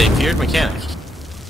a feared mechanic.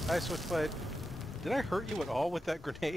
I Switchblade. Did I hurt you at all with that grenade?